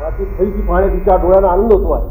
माझी खैची पाहणे तिच्या डोळ्याला आनंद होतो आहे.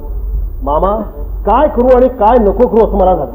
मामा काय करू आणि काय नको करू असं मला झालं.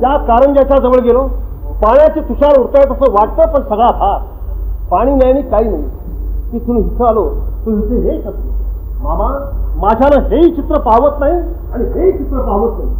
त्या कारंजाच्या जवळ गेलो. पाण्याचे तुषार उरतायत असं वाटतं पण सगळा भाग पाणी नाही आणि काही नाही. तिथून हिथं आलो. तू हिथे हे करतो. मामा माझ्यानं हेही चित्र पाहत नाही आणि हेही चित्र पाहत नाही.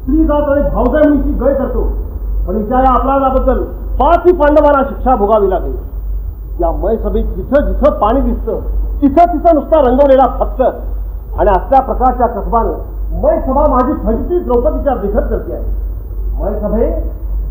स्त्री जात आणि भावजाईची गय करतो. पण हिच्या या अपराधाबद्दल पाचही पांडवांना शिक्षा भोगावी लागेल. या मय सभेत जिथं जिथं पाणी दिसतं तिथं तिथं नुसता रंगवलेला फक्त. आणि असल्या प्रकारच्या कसबानं मय सभा माझी फजिती द्रौपदीच्या देखत करते आहे. मय सभे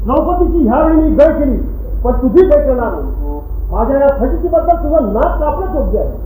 द्रौपदीची ह्यावेळी मी गळ केली पण तुझी गय करणार नाही. माझ्या या फजितीबद्दल तुझं नाक कापणं योग्य आहे.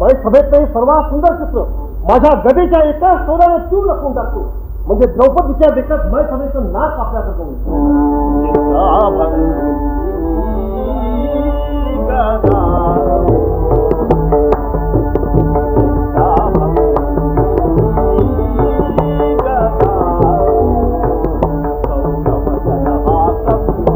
मय सभेत सर्वात सुंदर चित्र माझ्या गदेच्या एका सोन्याने चूर लपून टाकतो. म्हणजे द्रौपदीच्या देखत मय सभेचं नाक करू